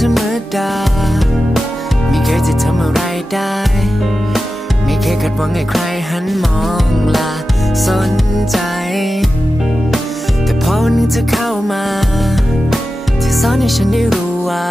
ธรรมดา ไม่เคยจะทำอะไรได้ ไม่เคยคาดหวังให้ใครหันมองละสนใจ แต่พอวันนึงเธอเข้ามาเธอสอนให้ฉันได้รู้ว่า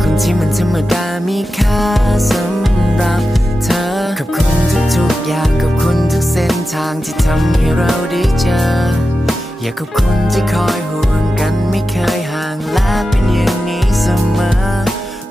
คนที่มันธรรมดามีค่าสำหรับเธอขอบคุณทุกๆอย่างขอบคุณทุกเส้นทางที่ทำให้เราได้เจอ อยากขอบคุณที่คอย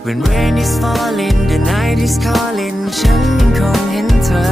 When rain is falling the night is calling ฉันยังคงเห็นเธอ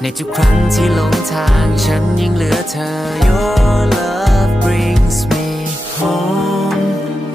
ในทุกครั้งที่หลงทางฉันยังเหลือเธอ Your love brings me home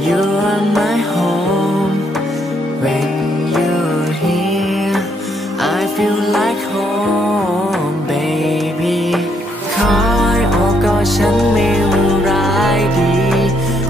You are my home When you're here I feel like home baby คอยโอบกอดฉันไม่รู้ร้ายดี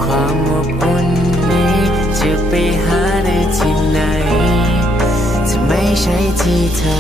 ความอบอุ่นนี้จะไปหา ใช่ที่เธอ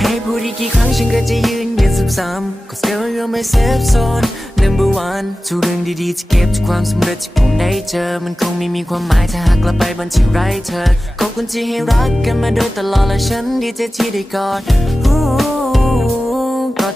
ให้พูดอีกกี่ครั้งฉันก็จะยืนยันซ้ำๆ Cause girl you're my safe zone number one ทุกเรื่องดีๆที่เก็บทุกความสำเร็จที่ผมได้เจอ มันคงไม่มีความหมายถ้าหากกลับไปวันที่ไร้เธอ ขอบคุณที่ให้รักกันมาโดยตลอดและฉันดีใจที่ได้กอดอู้กอด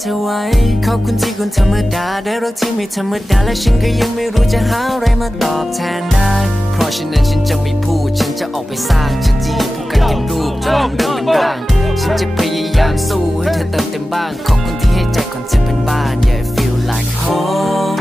เธอไว้ ขอบคุณที่คุณธรรมดา ได้รักที่ไม่ธรรมดา และฉันก็ยังไม่รู้จะหาอะไรมาตอบแทนได้ เพราะฉะนั้นฉันจะไม่พูด ฉันจะออกไปสร้าง ฉันจะยิบผู้กันเก็บรูปจนมันเริ่มเป็นร่าง ฉันจะพยายามสู้ให้เธอเติมเต็มบ้าง ขอบคุณที่ให้ใจของเธอเป็นบ้าน Yeah I feel like home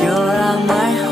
You're my home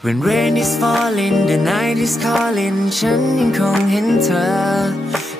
When rain is falling the night is calling ฉันยังคงเห็นเธอ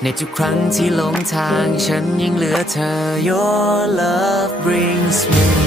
ในทุกครั้งที่หลงทางฉันยังเหลือเธอ Your love brings me